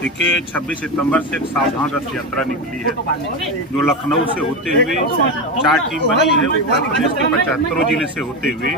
देखिए 26 सितंबर से एक सावधान रथ यात्रा निकली है। जो लखनऊ से होते हुए चार टीम बनी है, उत्तर प्रदेश के पचहत्तरों ज़िले से होते हुए,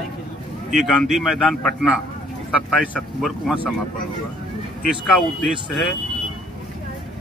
ये गांधी मैदान, पटना 27 अक्टूबर को वहाँ समापन होगा। इसका उद्देश्य है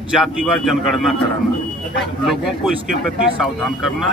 जातिवार जनगणना कराना। लोगों को इसके प्रति सावधान करना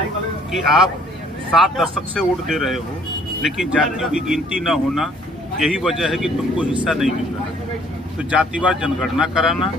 कि आप सात दशक से वोट दे रहे हो, लेकिन जातियों की गिनती न होना, यही वजह है कि तुमको हिस्सा नहीं मिल रहा। तो जातिवार जनगणना कराना।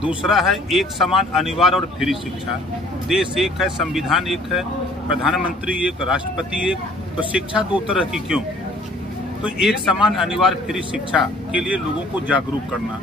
दूसरा है एक समान अनिवार्य और फ्री शिक्षा। देश एक है, संविधान एक है, प्रधानमंत्री एक, राष्ट्रपति एक। तो शिक्षा दो तरह की क्यों? तो एक समान अनिवार्य फ्री शिक्षा के लिए लोगों को जागरूक करना।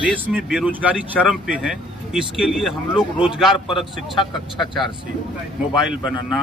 देश में बेरोजगारी चरम पे है इसके लिए हम लोग रोज़गार परक शिक्षा कक्षा चार से मोबाइल बनाना,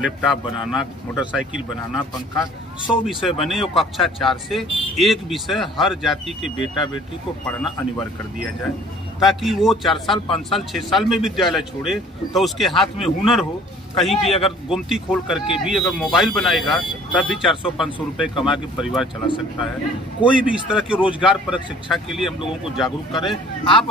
लैपटॉप बनाना, मोटरसाइकिल बनाना, पंखा, सौ विषय बने और कक्षा चार से एक विषय हर जाति के बेटा बेटी को पढ़ना अनिवार्य कर दिया जाए। ताकि वो चार साल, पाँच साल छः साल में विद्यालय छोड़े तो उसके हाथ में हुनर हो। कहीं भी अगर गुमती खोल करके भी अगर मोबाइल बनाएगा तब भी 400-500 रुपए कमा के परिवार चला सकता है। कोई भी इस तरह के रोज़गार परक शिक्षा के लिए हम लोगों को जागरूक करें। आप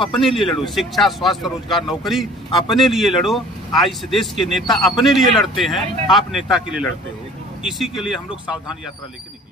अपने लिए लड़ो, शिक्षा, स्वास्थ्य, रोज़गार, नौकरी, अपने लिए लड़ो। आज इस देश के नेता अपने लिए लड़ते हैं, आप नेता के लिए लड़ते हो। इसी के लिए हम लोग सावधान यात्रा लेके निकले।